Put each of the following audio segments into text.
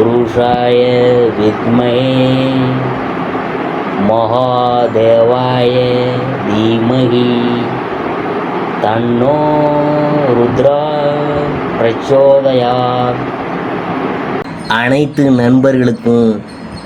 पुरुषाय विद्महे महादेवाय धीमहि तन्नो रुद्रा பிரச்சோதயாத் அனைத்து நண்பர்களுக்கும்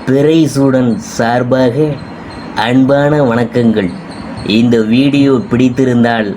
பிறை சூடன் சார்பாக அன்பான வணக்கங்கள் இந்த வீடியோ பிடித்திருந்தால்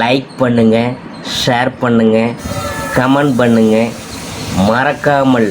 லைக் பண்ணுங்க ஷேர் பண்ணுங்க கமெண்ட் பண்ணுங்க மறக்காமல்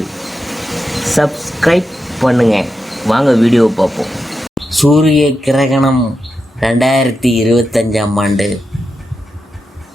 சப்ஸ்கிரைப் பண்ணுங்க. வாங்க வீடியோ பார்ப்போம். சூரிய கிரகணம் ரெண்டாயிரத்தி இருபத்தஞ்சாம் ஆண்டு.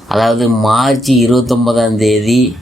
அதாவது மார்ச் இருபத்தொம்பதாம் தேதி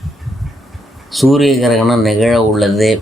சூரிய கிரகணம் நிகழ உள்ளது.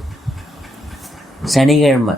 சனிக்கிழமை.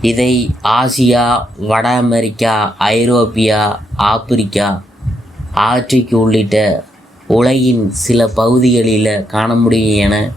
இதை ஆசியா வட அமெரிக்கா ஐரோப்பியா ஆப்பிரிக்கா ஆர்டிக் உள்ளிட்ட உலகின் சில பகுதிகளில் காண முடியும் என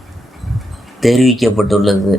தெரிவிக்கப்பட்டுள்ளது.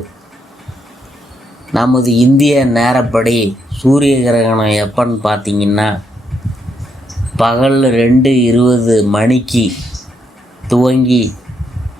நமது இந்திய நேரப்படி சூரிய கிரகணம் எப்போன்னு பார்த்தீங்கன்னா பகல் ரெண்டு இருபது மணிக்கு துவங்கி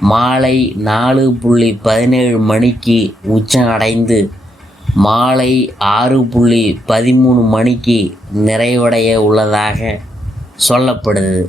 மாலை நாலு புள்ளி பதினேழு மணிக்கு உச்சம் அடைந்து மாலை ஆறு புள்ளி பதிமூணு மணிக்கு நிறைவடைய உள்ளதாக சொல்லப்படுது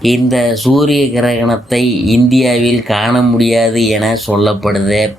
இந்த சூரிய கிரகணத்தை இந்தியாவில் காண முடியாது என சொல்லப்படுது.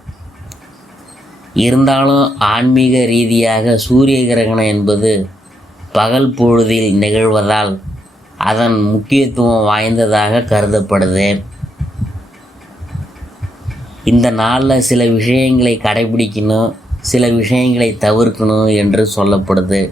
இருந்தாலும் ஆன்மீக ரீதியாக சூரிய கிரகணம் என்பது பகல் பொழுதில் நிகழ்வதால் அதன் முக்கியத்துவம் வாய்ந்ததாக கருதப்படுது. இந்த நாளில் சில விஷயங்களை கடைபிடிக்கணும் சில விஷயங்களை தவிர்க்கணும் என்று சொல்லப்படுது.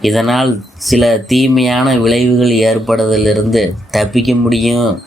இதனால் சில தீமையான விளைவுகள் ஏற்படுதலிருந்து தப்பிக்க முடியும்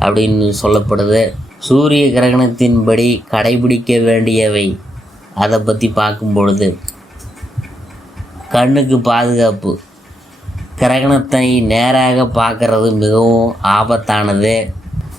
அப்படின்னு சொல்லப்படுது. சூரிய கிரகணத்தின்படி கடைபிடிக்க வேண்டியவை அதை பற்றி பார்க்கும் பொழுது கண்ணுக்கு பாதுகாப்பு. கிரகணத்தை நேராக பார்க்கறது மிகவும் ஆபத்தானது.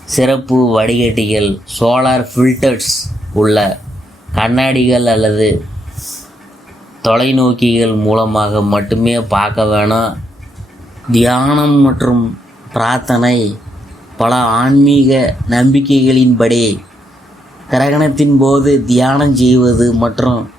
சிறப்பு வடிகட்டிகள் சோலார் ஃபில்டர்ஸ் உள்ள கண்ணாடிகள் அல்லது தொலைநோக்கிகள் மூலமாக மட்டுமே பார்க்க வேணாம். தியானம் மற்றும் பிரார்த்தனை பல ஆன்மீக நம்பிக்கைகளின்படி கிரகணத்தின் போது தியானம் செய்வது மற்றும்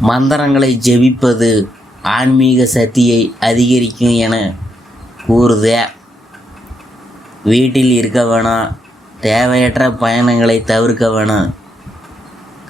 மந்திரங்களை ஜெபிப்பது ஆன்மீக சக்தியை அதிகரிக்கும் என கூறுதே. வீட்டில் இருக்க வேணாம். தேவையற்ற பயணங்களை தவிர்க்க வேணும்.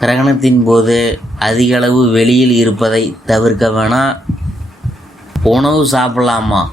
கிரகணத்தின் போது அதிகளவு வெளியில் இருப்பதை தவிர்க்க வேணாம் உணவு சாப்பிடலாமா?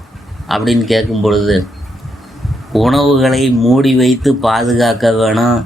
அப்படின்னு கேட்கும் பொழுது உணவுகளை மூடி வைத்து பாதுகாக்க வேணும்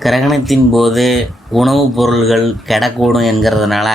கிரகணத்தின் போது உணவுப் பொருள்கள் கிடக்கூடும் என்கிறதுனால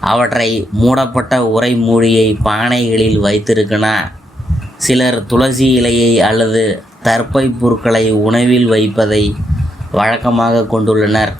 அவற்றை மூடப்பட்ட உரை மூடியை பானைகளில் வைத்திருக்கணும் சிலர் துளசி இலையை அல்லது தற்பை பொருட்களை உணவில் வைப்பதை வழக்கமாக கொண்டுள்ளனர்.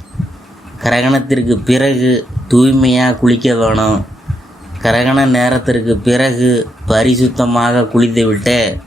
கிரகணத்திற்கு பிறகு தூய்மையாக குளிக்க வேணும். கிரகண நேரத்திற்கு பிறகு பரிசுத்தமாக குளித்துவிட்டு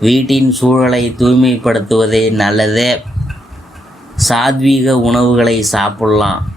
வீட்டின் சூழலை தூய்மைப்படுத்துவதே நல்லது. சாத்வீக உணவுகளை சாப்பிடலாம்.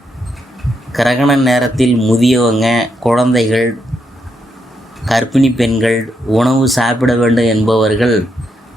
கிரகண நேரத்தில் முதியவங்க குழந்தைகள் கர்ப்பிணி பெண்கள் உணவு சாப்பிட வேண்டும் என்பவர்கள்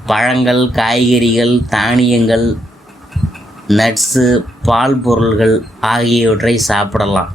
பழங்கள் காய்கறிகள் தானியங்கள் நட்ஸு பால் பொருள்கள் ஆகியவற்றை சாப்பிடலாம்.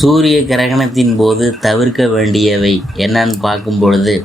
சூரிய கிரகணத்தின் போது தவிர்க்க வேண்டியவை என்னன்னு பார்க்கும் பொழுது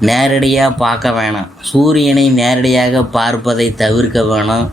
நேரடியாக பார்க்க வேணாம். சூரியனை நேரடியாக பார்ப்பதை தவிர்க்க வேணும்.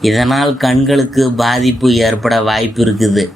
இதனால் கண்களுக்கு பாதிப்பு ஏற்பட வாய்ப்பு இருக்குது.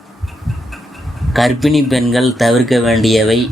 கர்ப்பிணி பெண்கள் தவிர்க்க வேண்டியவை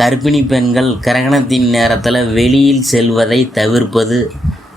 கர்ப்பிணி பெண்கள் கிரகணத்தின் நேரத்தில் வெளியில் செல்வதை தவிர்ப்பது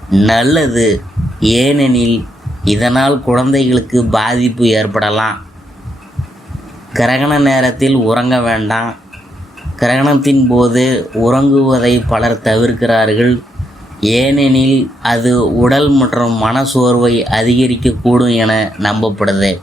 நல்லது. ஏனெனில் இதனால் குழந்தைகளுக்கு பாதிப்பு ஏற்படலாம். கிரகண நேரத்தில் உறங்க வேண்டாம். கிரகணத்தின் போது உறங்குவதை பலர் தவிர்க்கிறார்கள். ஏனெனில் அது உடல் மற்றும் மனசோர்வை அதிகரிக்கக்கூடும் என நம்பப்படுது.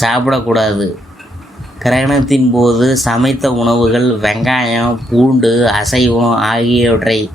சாப்பிடக்கூடாது. கிரகணத்தின் போது சமைத்த உணவுகள் வெங்காயம் பூண்டு அசைவம் ஆகியவற்றை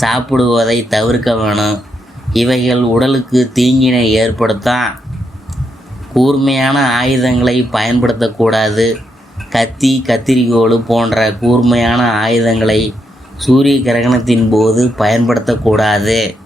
சாப்பிடுவதை தவிர்க்க வேணும். இவைகள் உடலுக்கு தீங்கினை ஏற்படுத்தா கூர்மையான ஆயுதங்களை பயன்படுத்தக்கூடாது. கத்தி கத்திரிக்கோல் போன்ற கூர்மையான ஆயுதங்களை சூரிய கிரகணத்தின் போது பயன்படுத்தக்கூடாது.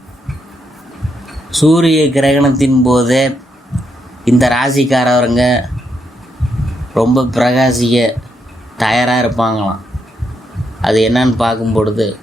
சூரிய கிரகணத்தின் போது இந்த ராசிக்காரவங்க ரொம்ப பிரகாசிக்க தயாராக இருப்பாங்களாம். அது என்னன்னு பார்க்கும் பொழுது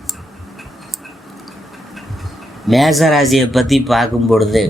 மேசராசியை பற்றி பார்க்கும் பொழுது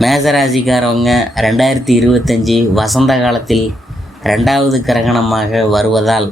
மேசராசிக்காரவங்க ரெண்டாயிரத்தி இருபத்தஞ்சி வசந்த காலத்தில் ரெண்டாவது கிரகணமாக வருவதால்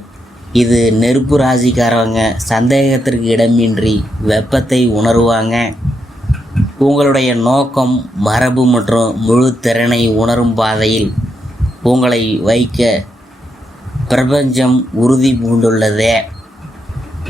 இது நெருப்பு ராசிக்காரவங்க சந்தேகத்திற்கு இடமின்றி வெப்பத்தை உணருவாங்க. உங்களுடைய நோக்கம் மரபு மற்றும் முழு திறனை உணரும் பாதையில் உங்களை வைக்க பிரபஞ்சம் உறுதி பூண்டுள்ளதே.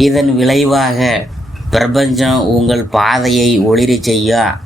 இதன் விளைவாக பிரபஞ்சம் உங்கள் பாதையை ஒளிரச் செய்யும்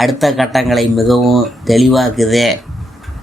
அடுத்த கட்டங்களை மிகவும் தெளிவாக்குதே.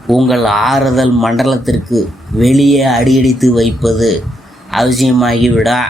உங்கள் ஆறுதல் மண்டலத்திற்கு வெளியே அடியடித்து வைப்பது அவசியமாகிவிடா.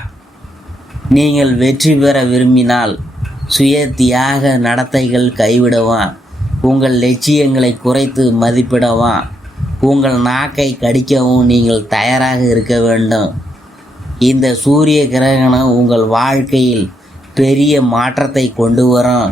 நீங்கள் வெற்றி பெற விரும்பினால் சுய தியாக நடத்தைகள் கைவிடவும் உங்கள் லட்சியங்களை குறைத்து மதிப்பிடவும் உங்கள் நாக்கை கடிக்கவும் நீங்கள் தயாராக இருக்க வேண்டும். இந்த சூரிய கிரகணம் உங்கள் வாழ்க்கையில் பெரிய மாற்றத்தை கொண்டு வரும்.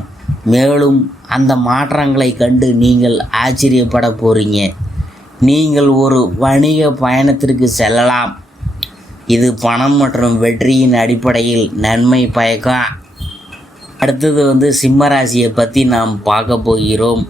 மேலும் அந்த மாற்றங்களை கண்டு நீங்கள் ஆச்சரியப்பட போகிறீங்க நீங்கள் ஒரு வணிக பயணத்திற்கு செல்லலாம். இது பணம் மற்றும் வெற்றியின் அடிப்படையில் நன்மை பயக்கம் அடுத்தது வந்து சிம்மராசியை பற்றி நாம் பார்க்க போகிறோம்.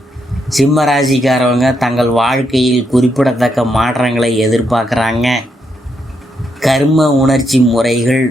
சிம்ம ராசிக்காரவங்க தங்கள் வாழ்க்கையில் குறிப்பிடத்தக்க மாற்றங்களை எதிர்பார்க்குறாங்க. கர்ம உணர்ச்சி முறைகள்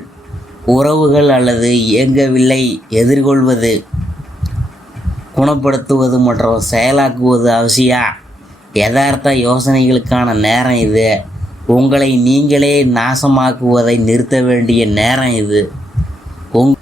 உறவுகள் அல்லது இயங்கவில்லை எதிர்கொள்வது குணப்படுத்துவது மற்றும் செயலாக்குவது அவசியம் யதார்த்த யோசனைகளுக்கான நேரம் இது. உங்களை நீங்களே நாசமாக்குவதை நிறுத்த வேண்டிய நேரம் இது. உங்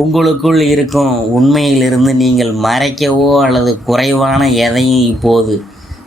உங்களுக்குள் இருக்கும் உண்மையிலிருந்து நீங்கள் மறைக்கவோ அல்லது குறைவான எதையும் இப்போது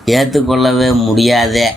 ஏற்றுக்கொள்ளவே முடியாதே.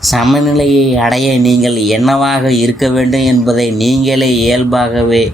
சமநிலையை அடைய நீங்கள் என்னவாக இருக்க வேண்டும் என்பதை நீங்களே இயல்பாகவே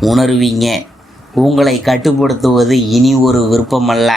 உணர்வீங்க. உங்களை கட்டுப்படுத்துவது இனி ஒரு விருப்பமல்ல.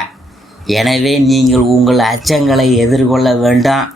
எனவே நீங்கள் உங்கள் அச்சங்களை எதிர்கொள்ள வேண்டாம்.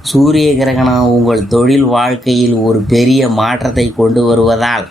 சூரிய கிரகணம் உங்கள் தொழில் வாழ்க்கையில் ஒரு பெரிய மாற்றத்தை கொண்டு வருவதால்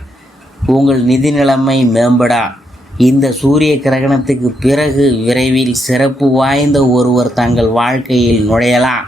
உங்கள் நிதி நிலைமை மேம்படும். இந்த சூரிய கிரகணத்துக்கு பிறகு விரைவில் சிறப்பு வாய்ந்த ஒருவர் தங்கள் வாழ்க்கையில் நுழையலாம்.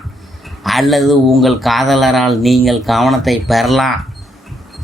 அல்லது உங்கள் காதலரால் நீங்கள் கவனத்தை பெறலாம்.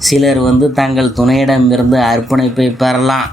சிலர் வந்து தங்கள் துணையிடமிருந்து அர்ப்பணிப்பை பெறலாம்.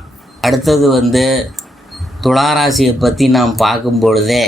அடுத்தது வந்து துளாராசியை பற்றி நாம் பார்க்கும் பொழுதே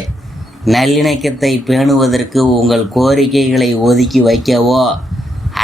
நல்லிணக்கத்தை பேணுவதற்கு உங்கள் கோரிக்கைகளை ஒதுக்கி வைக்கவோ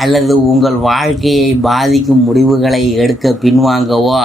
அல்லது உங்கள் வாழ்க்கையை பாதிக்கும் முடிவுகளை எடுக்க பின்வாங்கவோ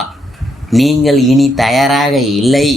நீங்கள் இனி தயாராக இல்லை.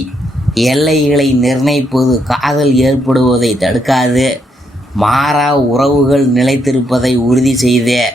எல்லைகளை நிர்ணயிப்பது காதல் ஏற்படுவதை தடுக்காது. மாறா உறவுகள் நிலைத்திருப்பதை உறுதி செய்த.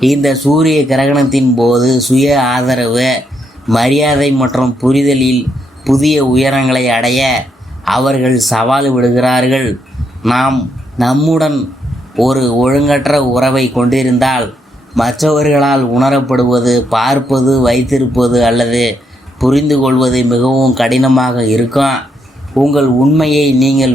இந்த சூரிய கிரகணத்தின் போது சுய ஆதரவு மரியாதை மற்றும் புரிதலில் புதிய உயரங்களை அடைய அவர்கள் சவால் விடுகிறார்கள். நாம் நம்முடன் ஒரு ஒழுங்கற்ற உறவை கொண்டிருந்தால் மற்றவர்களால் உணரப்படுவது பார்ப்பது வைத்திருப்பது அல்லது புரிந்து கொள்வது மிகவும் கடினமாக இருக்கும். உங்கள் உண்மையை நீங்கள்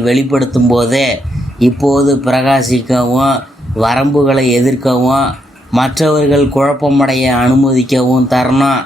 வெளிப்படுத்தும் போதே இப்போது பிரகாசிக்கவும் வரம்புகளை எதிர்க்கவும் மற்றவர்கள் குழப்பமடைய அனுமதிக்கவும் தரணும்.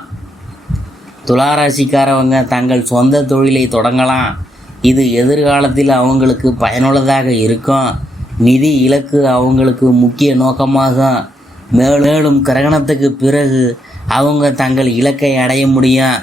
துளாராசிக்காரவங்க தங்கள் சொந்த தொழிலை தொடங்கலாம். இது எதிர்காலத்தில் அவங்களுக்கு பயனுள்ளதாக இருக்கும். நிதி இலக்கு அவங்களுக்கு முக்கிய நோக்கமாகும். மேலும் கிரகணத்துக்கு பிறகு அவங்க தங்கள் இலக்கை அடைய முடியும்.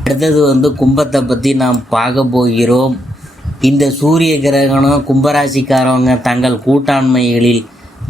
அடுத்தது வந்து கும்பத்தை பற்றி நாம் பார்க்க போகிறோம். இந்த சூரிய கிரகணம் கும்பராசிக்காரவங்க தங்கள் கூட்டாண்மைகளில்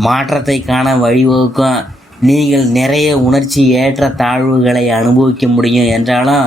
மாற்றத்தை காண வழிவகுக்கும். நீங்கள் நிறைய உணர்ச்சி ஏற்ற தாழ்வுகளை அனுபவிக்க முடியும். என்றாலும்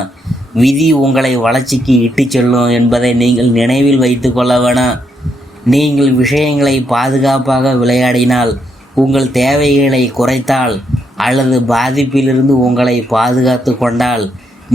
விதி உங்களை வளர்ச்சிக்கு இட்டு செல்லும் என்பதை நீங்கள் நினைவில் வைத்து கொள்ள வேணும். நீங்கள் விஷயங்களை பாதுகாப்பாக விளையாடினால் உங்கள் தேவைகளை குறைத்தால் அல்லது பாதிப்பிலிருந்து உங்களை பாதுகாத்து கொண்டால்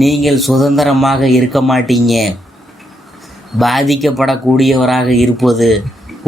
நீங்கள் சுதந்திரமாக இருக்க மாட்டீங்க. பாதிக்கப்படக்கூடியவராக இருப்பது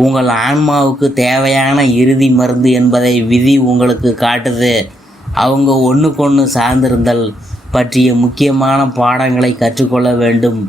உங்கள் ஆன்மாவுக்கு தேவையான இறுதி மருந்து என்பதை விதி உங்களுக்கு காட்டுது. அவங்க ஒன்றுக்கொன்று சார்ந்திருந்தல் பற்றிய முக்கியமான பாடங்களை கற்றுக்கொள்ள வேண்டும்.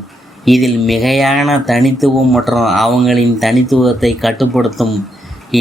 இதில் மிகையான தனித்துவம் மற்றும் அவங்களின் தனித்துவத்தை கட்டுப்படுத்தும்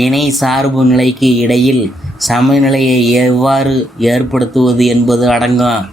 இணை சார்பு நிலைக்கு இடையில் சமநிலையை எவ்வாறு ஏற்படுத்துவது என்பது அடங்கும்.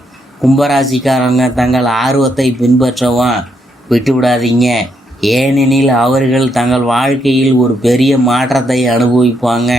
கும்பராசிக்காரங்க தங்கள் ஆர்வத்தை பின்பற்றவும் விட்டுவிடாதீங்க. ஏனெனில் அவர்கள் தங்கள் வாழ்க்கையில் ஒரு பெரிய மாற்றத்தை அனுபவிப்பாங்க.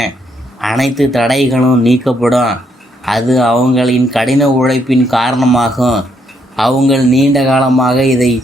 அனைத்து தடைகளும் நீக்கப்படும். அது அவங்களின் கடின உழைப்பின் காரணமாகும். அவங்கள் நீண்ட காலமாக இதை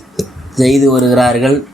செய்து வருகிறார்கள்.